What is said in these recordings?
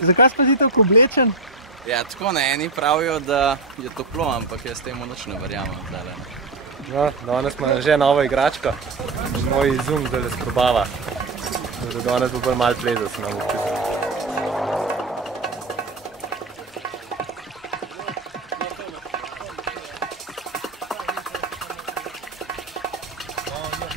Zakaj si ti tako oblečen? Ja, tako ne, eni pravijo, da je toplo, ampak jaz temu noč ne verjamem. No, danes ima že novo igračko. Moj izum zdaj le sprobava. Zdaj danes bo bolj malo plezal, se nam občutil.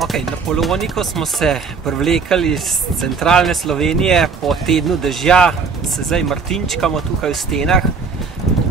Okay, na Poloniko smo se privlekli iz centralne Slovenije po tednu dežja, se zdaj martinčkamo tukaj v stenah.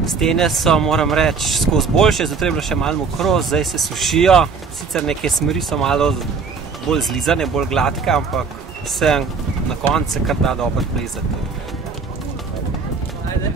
Stene so, moram reči, skozi boljše, zato je bilo še malo mokro, zdaj se sušijo. Sicer neke smeri so malo bolj zlizane, bolj gladke, ampak vse na koncu se kar da dobro plezati. Ajde.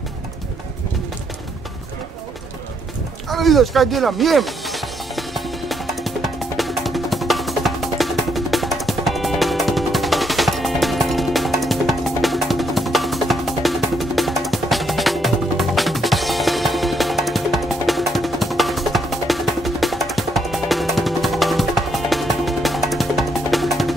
Ali vidiš, kaj delam? Jem!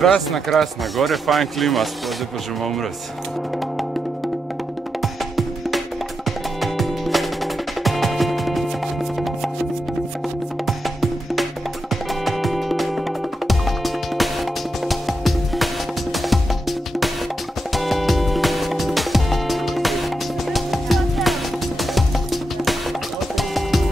Krasna, krasna, gore fajn klima, spodaj pa že malo mrz.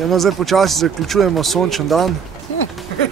Ja, no, zdaj počasi zaključujemo sončen dan.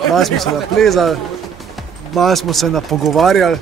Malo smo se naplezali, malo smo se napogovarjali,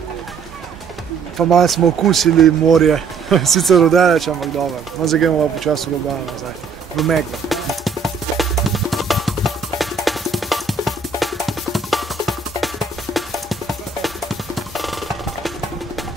pa malo smo okusili morje. Sicer odeleč, ampak dobro. No, zdaj gremo pa počasi v Ljubljano nazaj, v Meglo.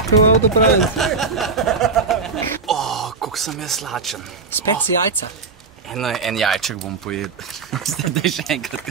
Kaj imamo to pravi? O, kako sem jaz slačen. Spet si jajca. Eno, en jajček bom pojedel. Zdaj še enkrat.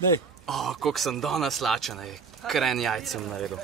Dej. O, kako sem danes slačen, ej. kar en jajc sem naredil.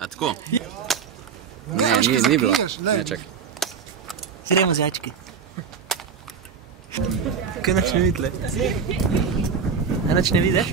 A tako? Ne, ni, ni bilo. Ne, čak. Gremo z jajčki. Kaj nač ne vidle? Enoč ne vidiš?